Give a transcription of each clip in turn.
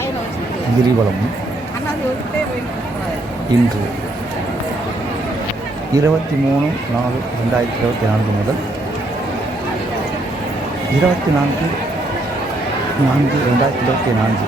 கிரிவலம். இன்று இருபத்தி மூணு நாலு ரெண்டாயிரத்தி இருபத்தி நான்கு முதல் இருபத்தி நான்கு நான்கு ரெண்டாயிரத்தி இருபத்தி நான்கு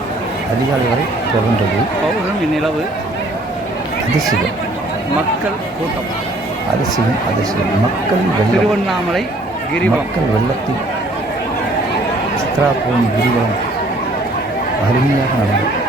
அதிகாலை வரை தொடர்ந்தது. பௌர்ணமி நிலவு. அதிசயம். மக்கள் கூட்டம். அதிசயம் அதிசயம். மக்கள் திருவண்ணாமலை கிரிவலம். மக்கள் வெள்ளத்தில் சித்ரா பூமி கிரிவலம். அருமையாக நடந்தது.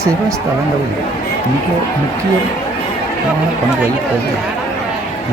சிவஸ்தலங்களில் மிக முக்கியமான பங்கு வகிப்பது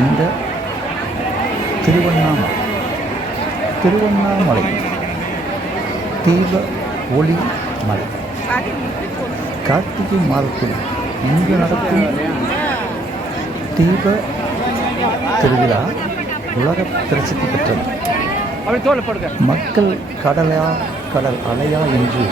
இந்த திருவண்ணாமலை. திருவண்ணாமலை தீப ஒளி மலை. கார்த்திகை மாதத்தில் இங்கு நடக்கும் தீப திருவிழா உலக பிரசித்தி பெற்றது. மக்கள் கடலையா கடல் அலையா என்று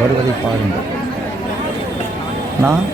வருவதை பாருங்கள். நான்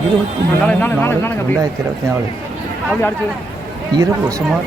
இருபத்தி நாலு. ரெண்டாயிரத்தி இருபத்தி நாலு. இரவு சுமார்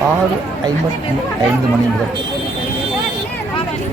ஆறு ஐம்பத்தி ஐந்து மணி முதல்.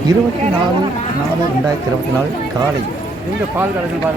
இருபத்தி நாலு நாலு ரெண்டாயிரத்தி இருபத்தி நாலு காலை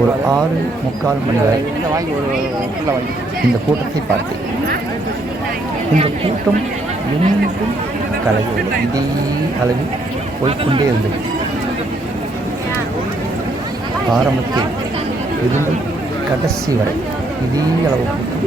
ஒரு ஆறு முக்கால் மணி வரை இந்த கூட்டத்தை பார்த்தேன் இந்த கூட்டம் எங்கும் கலகவில்லை இதே அளவில் போய்க்கொண்டே இருந்தது. ஆரம்பத்தில் இருந்து கடைசி வரை இதே அளவு கூட்டம்.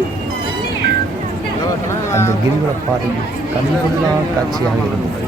அந்த கிரிவல பாதையில் கண்கொள்ளா காட்சியாக இருந்தது.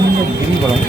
இந்த கிரிவலம்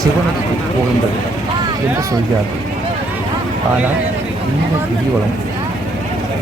சிவனுக்கு உகந்தது என்று சொல்கிறார்கள். ஆனால் இந்த கிரிவலம்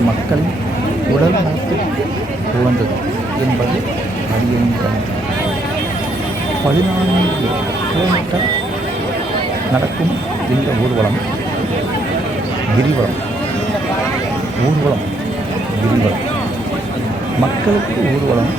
மக்களின் உடல் நலத்துக்கு உகந்தது என்பது அறியும் பதினான்கு கிலோமீட்டர் நடக்கும் இந்த ஊர்வலம் கிரிவலம். ஊர்வலம் கிரிவலம். மக்களுக்கு ஊர்வலம்.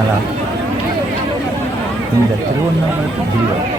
ஆனால் இந்த திருவண்ணாமலைக்கு கிரிவலம்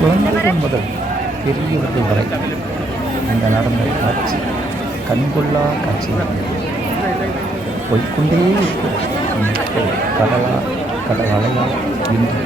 குழந்தைகள் முதல் பெரியவர்கள் வரை இந்த நடந்த காட்சி கண்கொள்ளா காட்சி. போய்கொண்டே இருக்கும். மக்கள் கடலா கடல் அலையா என்று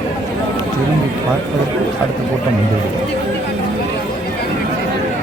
திரும்பி பார்ப்பதற்கு அடுத்த கூட்டம் வந்துள்ளது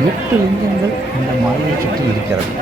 எட்டு லிங்கங்கள் இந்த மலையை சுற்றி இருக்கிறது.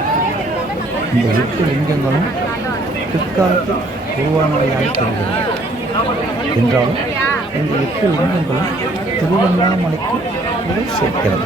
இந்த எட்டு லிங்கங்களும் பிற்காலத்தில் உருவானவையாக தெரிகிறது. என்றாலும் இந்த எட்டு லிங்கங்களும் திருவண்ணாமலைக்கு கூட சேர்க்கிறது.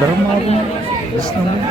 பிரம்மாவும் விஷ்ணுவும்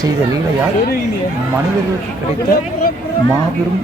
செய்த லீலையால் மனிதர்களுக்கு கிடைத்த மாபெரும்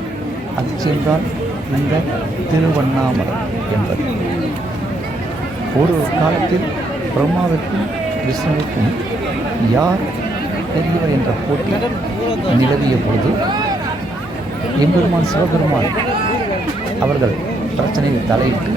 அதிர்ச்சியம்தான் இந்த திருவண்ணாமலை என்பது. ஒரு காலத்தில் பிரம்மாவிற்கும் விஷ்ணுவுக்கும் யார் பெரியவர் என்ற போட்டி நிலவிய பொழுது எம்பெருமான் சிவபெருமான் அவர்கள் பிரச்சனையில் தலையிட்டு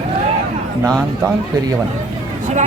நான் தான் பெரியவன்.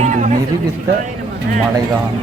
என்று நிரூபித்த மலைதான்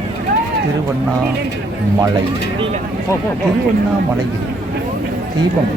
திருவண்ணாமலை திருவண்ணாமலையில் தீபம்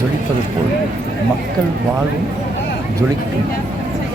ஜொலிப்பது போல் மக்கள் வாழ்வும் ஜொலிக்கும்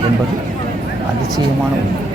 என்பது அதிசயமான ஒன்று.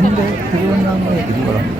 இந்த திருவண்ணாமலை கிரிவலம்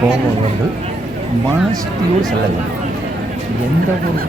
போபவர்கள் மனசுத்தியோடு செல்ல வேண்டும். எந்த ஒரு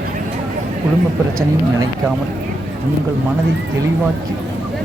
குடும்ப பிரச்சனையும் நினைக்காமல் உங்கள் மனதை தெளிவாக்கி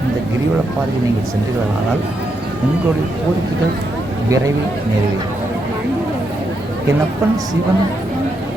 இந்த கிரிவல பாதையில் நீங்கள் சென்றீர்களானால் உங்களுடைய கோரிக்கைகள் விரைவில் நிறைவேறும். என் அப்பன் சிவன்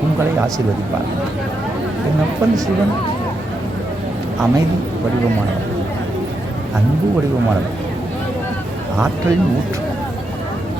உங்களை ஆசீர்வதிப்பார். என் அப்பன் சிவன் அமைதி வடிவமானவர். அன்பு வடிவமானவர். ஆற்றலின் ஊற்று.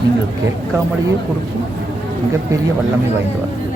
நீங்கள் கேட்காமலேயே கொடுக்கும் மிகப்பெரிய வல்லமை வாய்ந்தவர்.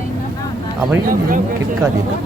அவரிடம் எதுவும் கேட்காதீர்கள்.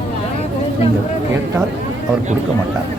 நீங்கள் கேட்டால் அவர் கொடுக்க மாட்டார்.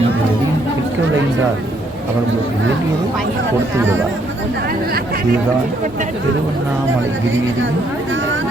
நீங்கள் எதையும் கேட்கவில்லை என்றால் அவர் உங்களுக்கு வேண்டியதை கொடுத்து விடுவார். இதுதான் திருவண்ணாமலை கிரிவீதியின்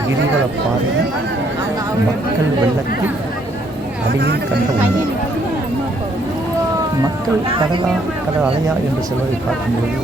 கிரிவல பாதையில் மக்கள் வெள்ளத்தில் அடியில் கண்ட உண்மை மக்கள் கடலா கடல் அலையா என்று சொல்வதை பார்க்கும்போது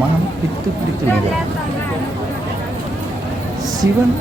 மனம் பித்து பிடித்து விடுகிறது. சிவன்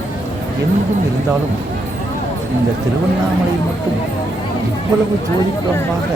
எங்கும் இருந்தாலும் இந்த திருவண்ணாமலையில் மட்டும் இவ்வளவு ஜோதிக்கமாக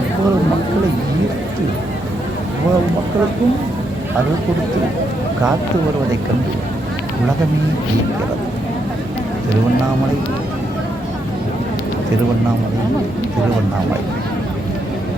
இவ்வளவு மக்களை ஈர்த்து இவ்வளவு மக்களுக்கும் அருள் கொடுத்து காத்து வருவதைக் கண்டு உலகமே இருக்கிறது திருவண்ணாமலை திருவண்ணாமலை திருவண்ணாமலை.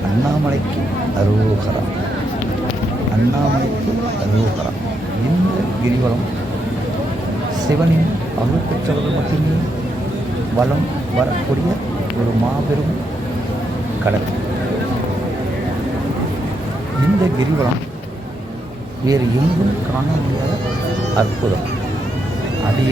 அண்ணாமலைக்கு அருகரம் அண்ணாமலைக்கு அருகரம் இந்த கிரிவலம் சிவனின் அருள் பெற்றவர்கள் மட்டுமே வலம் வரக்கூடிய ஒரு மாபெரும் கடல். இந்த கிரிவலம் வேறு எங்கும் காண முடியாத அற்புதம். அதே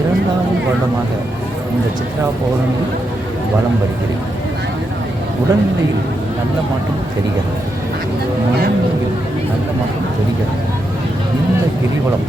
இரண்டாவது வருடமாக இந்த சித்ரா பௌர்ணமி வலம் வருகிறேன். உடல்நிலையில் நல்ல மாற்றம் தெரிகிறது. மனநிலையில் நல்ல மாற்றம் தெரிகிறது. இந்த கிரிவலம்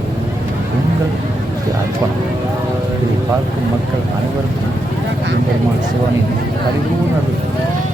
உங்கள் உங்களுக்கு அர்ப்பணம் இதை பார்க்கும் மக்கள் அனைவருக்கும் எம்பெருமான் சிவனின் பரிபூர்ணது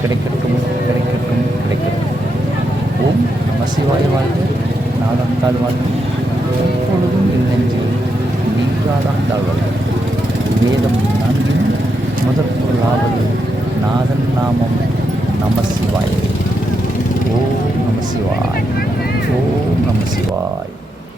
கிடைக்கட்டும் கிடைக்கட்டும் கிடைக்கட்டும். ஓம் நம சிவாய வாழ்க. நாதந்தாள் வாழ்க. எப்பொழுதும் என் நெஞ்சில் நீங்காதான் வேதம் நன்கும் முதற் பொருளாவது நாதன் நாமம் நம சிவாய. ஓம் நம சிவாய். ஓம் நம சிவாய்.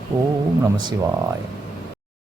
ஓம் நம சிவாய்.